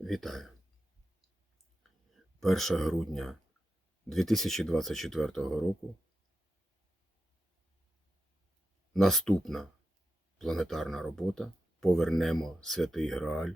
Вітаю. 1 грудня 2024 року. Наступна планетарна робота. Повернемо святий Грааль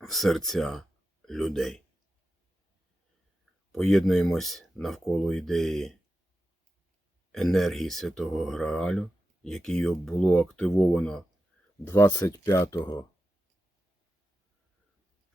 в серця людей. Поєднуємось навколо ідеї енергії Святого Граалю, який було активовано 25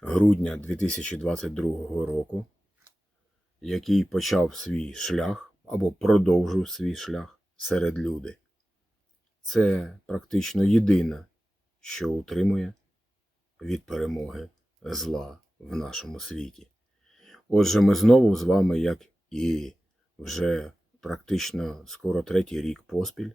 грудня 2022 року, який почав свій шлях або продовжив свій шлях серед люди. Це практично єдине, що утримує від перемоги зла в нашому світі. Отже, ми знову з вами, як і вже практично скоро третій рік поспіль,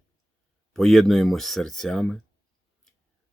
поєднуємось серцями,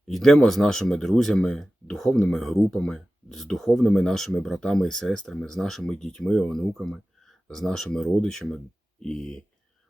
йдемо з нашими друзями, духовними групами, з духовними нашими братами і сестрами, з нашими дітьми, онуками, з нашими родичами і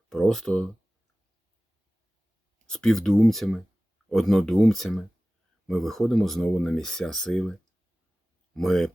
просто співдумцями, однодумцями. Ми виходимо знову на місця сили. Ми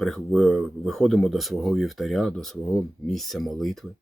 виходимо до свого вівтаря, до свого місця молитви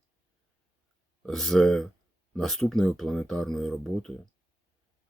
з наступною планетарною роботою,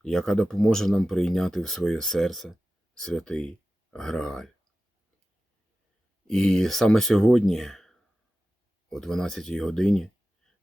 яка допоможе нам прийняти в своє серце святий Грааль. І саме сьогодні, о 12 годині,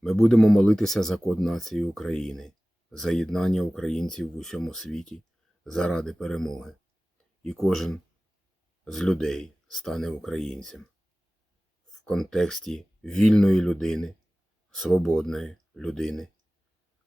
ми будемо молитися за код нації України, за єднання українців в усьому світі заради перемоги. І кожен з людей стане українцем в контексті вільної людини, свободної людини,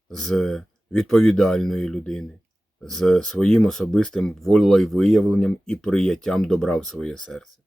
з відповідальної людини, з своїм особистим волевиявленням і прияттям добра в своє серце.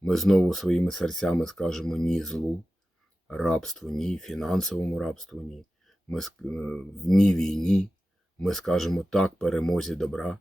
Ми знову своїми серцями скажемо ні злу, рабству, ні, фінансовому рабству, ні. Ми е, в ні війні. Ми скажемо так перемозі добра,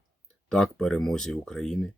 так перемозі України.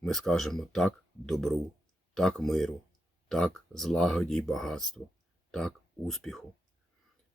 Ми скажемо так добру, так миру, так злагоді й багатству, так успіху,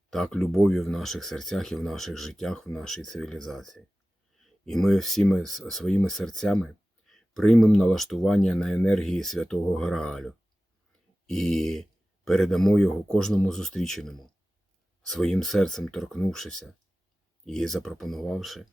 так любові в наших серцях і в наших життях, в нашій цивілізації. І ми всіми своїми серцями приймемо налаштування на енергії Святого Граалю і передамо його кожному зустріченому, своїм серцем торкнувшися і запропонувавши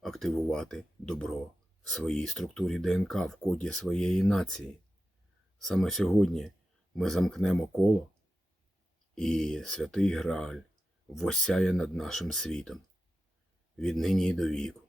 активувати добро в своїй структурі ДНК в коді своєї нації. Саме сьогодні ми замкнемо коло, і святий Грааль восяє над нашим світом віднині й до віку,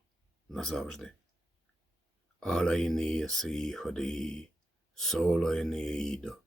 назавжди. Alainé Sihadi, Solainé ido.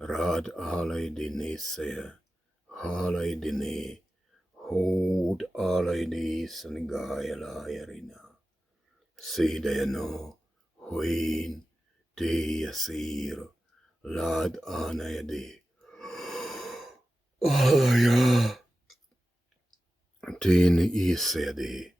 Rad Alaidine Seha, Halaidine, Hod Alaidis and Gaela Irina, Sideno, Huin, Tia Sir, Lad Anaidi, Alaya, Tin Isedi,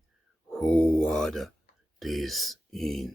Huada, Tis In.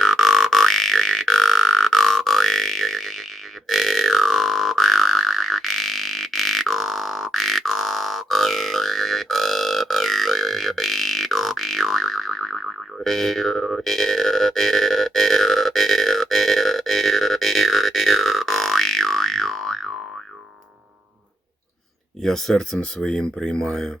Я серцем своїм приймаю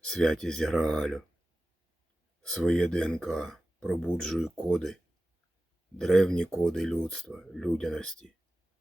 святість Граалю. Своє ДНК пробуджую коди, древні коди людства, людяності,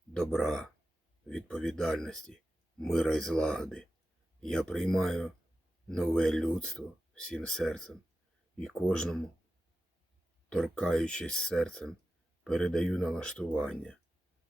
добра, відповідальності, мира й злагоди. Я приймаю нове людство всім серцем і кожному, торкаючись серцем, передаю налаштування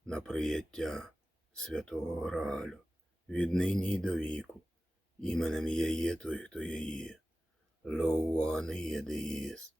на прияття святого Граалю, віднині й до віку, іменем я є той, хто я є. Лоуани єдиїс,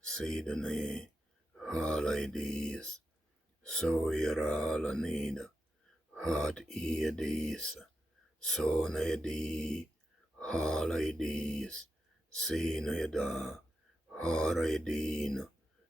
сидани, гала єдиїс, соєрала нида, гад і єдиїса, сона єдиї, гала єдиїс, сина єда, haredin,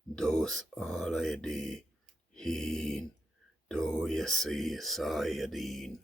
dos aledi, hin, do yesi sayedin.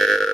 there.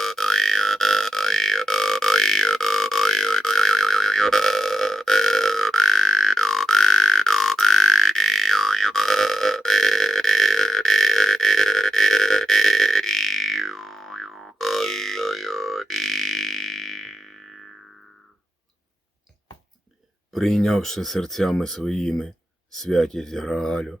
Прийнявши серцями своїми святість Граалю,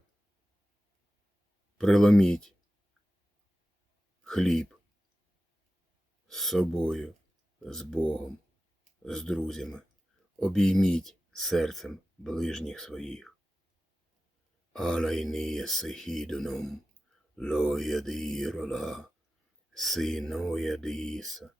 приломіть хліб з собою, з Богом, з друзями, обійміть серцем ближніх своїх. Алайніє сихідуном, лоядірола, синоядіса,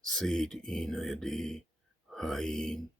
сид інояді, хаїн,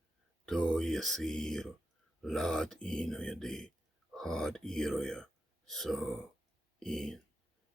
то єсиро, лад інояди, хад іроя, со ін.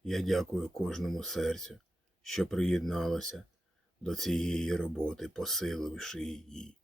Я дякую кожному серцю, що приєдналося до цієї роботи, посиливши її.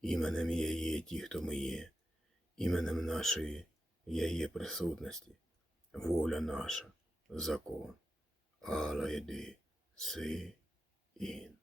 Іменем я є ті, хто ми є, іменем нашої я є присутності, воля наша, закон. Алла йди, си, ін.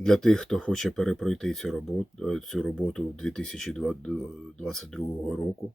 Для тих, хто хоче перепройти цю роботу, е, цю роботу 2022 року,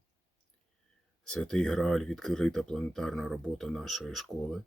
Святий Грааль відкрита планетарна робота нашої школи.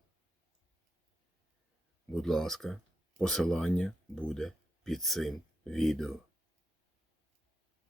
Будь ласка, посилання буде під цим відео.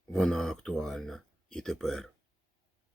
Вона актуальна і тепер.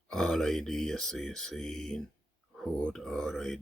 Ала йди єси син, ход ара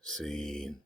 син,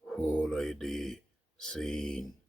хола йди, син.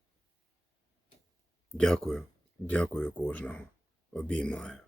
Дякую, дякую кожного. Обіймаю.